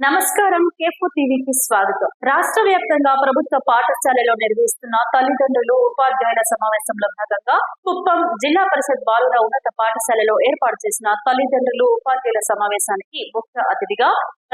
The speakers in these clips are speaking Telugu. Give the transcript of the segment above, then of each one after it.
నమస్కారం కేఫ్ టీవీకి స్వాగతం. రాష్ట్ర వ్యాప్తంగా ప్రభుత్వ పాఠశాలలో నిర్వహిస్తున్న తల్లిదండ్రులు ఉపాధ్యాయుల సమావేశంలో భాగంగా కుప్పం జిల్లా పరిషత్ బాలుర ఉన్నత పాఠశాలలో ఏర్పాటు చేసిన తల్లిదండ్రులు ఉపాధ్యాయుల సమావేశానికి ముఖ్య అతిథిగా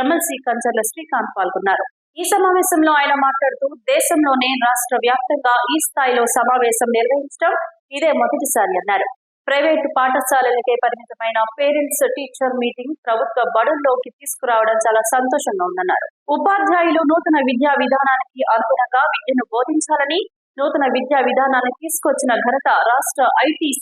ఎమ్మెల్సీ కంచర్ల శ్రీకాంత్ పాల్గొన్నారు. ఈ సమావేశంలో ఆయన మాట్లాడుతూ దేశంలోనే రాష్ట్ర వ్యాప్తంగా ఈ స్థాయిలో సమావేశం నిర్వహించడం ఇదే మొదటిసారి అన్నారు. ప్రైవేటు పాఠశాలలకే పరిమితమైన పేరెంట్స్ టీచర్ మీటింగ్ ప్రభుత్వ బడుల్లోకి తీసుకురావడం చాలా సంతోషంగా ఉందన్నారు. ఉపాధ్యాయులు నూతన విద్యా విధానానికి అనుగుణంగా విద్యను బోధించాలని నూతన విద్యా విధానాన్ని తీసుకొచ్చిన ఘనత రాష్ట్ర ఐటీ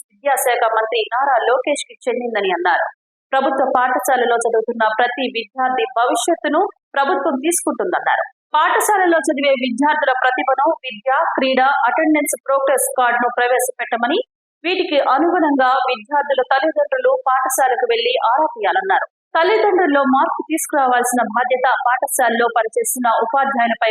విద్యాశాఖ మంత్రి నారా లోకేష్కి చెందిందని అన్నారు. ప్రభుత్వ పాఠశాలలో చదువుతున్న ప్రతి విద్యార్థి భవిష్యత్తును ప్రభుత్వం తీసుకుంటుందన్నారు. పాఠశాలలో చదివే విద్యార్థుల ప్రతిభను విద్య క్రీడ అటెండెన్స్ ప్రోగ్రెస్ కార్డును ప్రవేశపెట్టమని వీటికి అనుగుణంగా విద్యార్థుల తల్లిదండ్రులు పాఠశాలకు వెళ్ళి ఆరా తీయాలన్నారు తల్లిదండ్రుల్లో మార్పు తీసుకురావాల్సిన బాధ్యత పాఠశాలలో పనిచేస్తున్న ఉపాధ్యాయులపై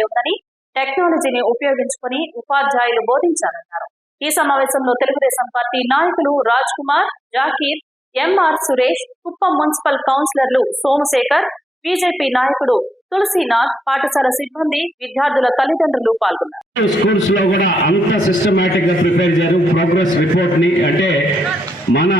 ఉందని టెక్నాలజీని ఉపయోగించుకొని ఉపాధ్యాయులు బోధించాలన్నారు. ఈ సమావేశంలో తెలుగుదేశం పార్టీ నాయకులు Raj Kumar Zakir M R Suresh Kuppam municipal కౌన్సిలర్లు సోమశేఖర్ బీజేపీ నాయకుడు తులసీనాథ్ పాఠశాల సిబ్బంది విద్యార్థుల తల్లిదండ్రులు పాల్గొన్నారు. స్కూల్స్లో కూడా అంత సిస్టమేటిక్గా ప్రిపేర్ చేయరు ప్రోగ్రెస్ రిపోర్ట్ని అంటే మన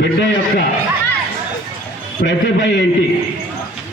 బిడ్డ యొక్క ప్రతిభ ఏంటి?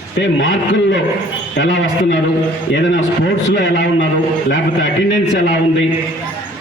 అంటే మార్కుల్లో ఎలా వస్తున్నారు? ఏదైనా స్పోర్ట్స్లో ఎలా ఉన్నారు? లేకపోతే అటెండెన్స్ ఎలా ఉంది?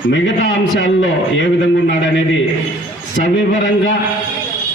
మిగతా అంశాల్లో ఏ విధంగా ఉన్నాడు అనేది సవివరంగా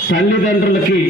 తల్లిదండ్రులకి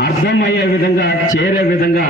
అర్థమయ్యే విధంగా చేరే విధంగా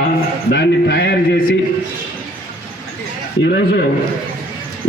దాన్ని తయారు చేసి ఈరోజు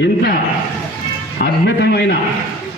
ఇంత అద్భుతమైన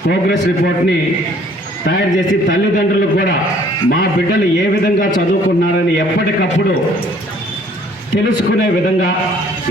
ప్రోగ్రెస్ రిపోర్ట్ని తయారు చేసి తల్లిదండ్రులకు కూడా మా బిడ్డలు ఏ విధంగా చదువుకున్నారని ఎప్పటికప్పుడు తెలుసుకునే విధంగా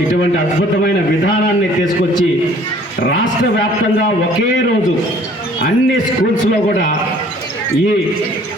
ఇటువంటి అద్భుతమైన విధానాన్ని తీసుకొచ్చి రాష్ట్ర వ్యాప్తంగా ఒకే రోజు అన్ని స్కూల్స్లో కూడా ఈ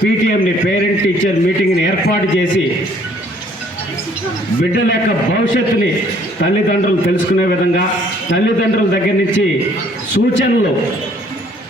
పీటీఎంని పేరెంట్ టీచర్ మీటింగ్ని ఏర్పాటు చేసి బిడ్డల యొక్క భవిష్యత్తుని తల్లిదండ్రులు తెలుసుకునే విధంగా తల్లిదండ్రుల దగ్గర నుంచి సూచనలు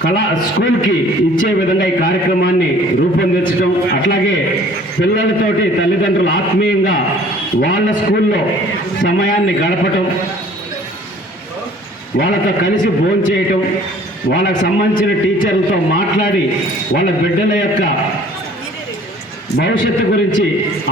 కళా స్కూల్కి ఇచ్చే విధంగా ఈ కార్యక్రమాన్ని రూపొందించడం అట్లాగే పిల్లలతోటి తల్లిదండ్రులు ఆత్మీయంగా వాళ్ళ స్కూల్లో సమయాన్ని గడపటం వాళ్ళతో కలిసి భోజనం చేయటం వాళ్ళకు సంబంధించిన టీచర్లతో మాట్లాడి వాళ్ళ బిడ్డల యొక్క భవిష్యత్తు గురించి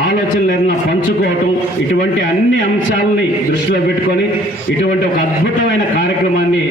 ఆలోచనలు ఏదైనా పంచుకోవటం ఇటువంటి అన్ని అంశాలని దృష్టిలో పెట్టుకొని ఇటువంటి ఒక అద్భుతమైన కార్యక్రమాన్ని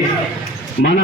మన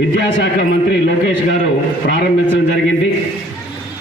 విద్యాశాఖ మంత్రి లోకేష్ గారు ప్రారంభించడం జరిగింది.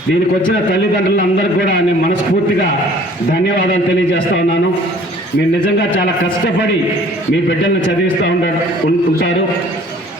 దీనికి వచ్చిన తల్లిదండ్రులందరికీ కూడా నేను మనస్ఫూర్తిగా ధన్యవాదాలు తెలియజేస్తా ఉన్నాను. మీరు నిజంగా చాలా కష్టపడి మీ బిడ్డలను చదివిస్తూ ఉంటారు.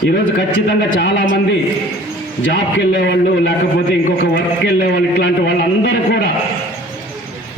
ఈరోజు ఖచ్చితంగా చాలామంది జాబ్కి వెళ్ళేవాళ్ళు లేకపోతే ఇంకొక వర్క్కి వెళ్ళేవాళ్ళు ఇట్లాంటి వాళ్ళందరూ కూడా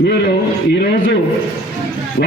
మీరు ఈరోజు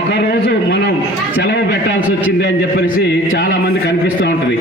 ఒకరోజు మనం సెలవు పెట్టాల్సి వచ్చింది అని చెప్పేసి చాలామంది కనిపిస్తూ ఉంటుంది.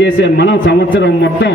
చేసే మనం సంవత్సరం మొత్తం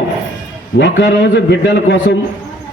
ఒకరోజు బిడ్డల కోసం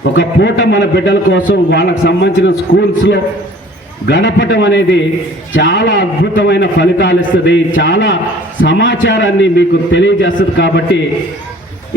ఒక పూట మన బిడ్డల కోసం వాళ్ళకి సంబంధించిన స్కూల్స్లో గడపటం అనేది చాలా అద్భుతమైన ఫలితాలు ఇస్తుంది. చాలా సమాచారాన్ని మీకు తెలియజేస్తుంది కాబట్టి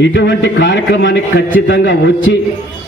ఇటువంటి కార్యక్రమానికి ఖచ్చితంగా వచ్చి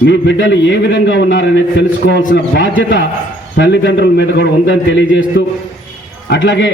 మీ బిడ్డలు ఏ విధంగా ఉన్నారనేది తెలుసుకోవాల్సిన బాధ్యత తల్లిదండ్రుల మీద కూడా ఉందని తెలియజేస్తూ అట్లాగే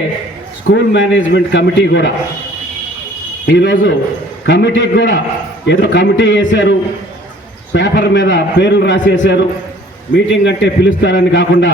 స్కూల్ మేనేజ్మెంట్ కమిటీ కూడా. ఈరోజు కమిటీకి కూడా ఏదో కమిటీ వేశారు పేపర్ మీద పేర్లు రాసేసారు మీటింగ్ అంటే పిలుస్తారని కాకుండా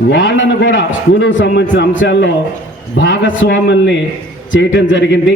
వాళ్ళను కూడా స్కూలుకు సంబంధించిన అంశాల్లో భాగస్వాముల్ని చేయటం జరిగింది.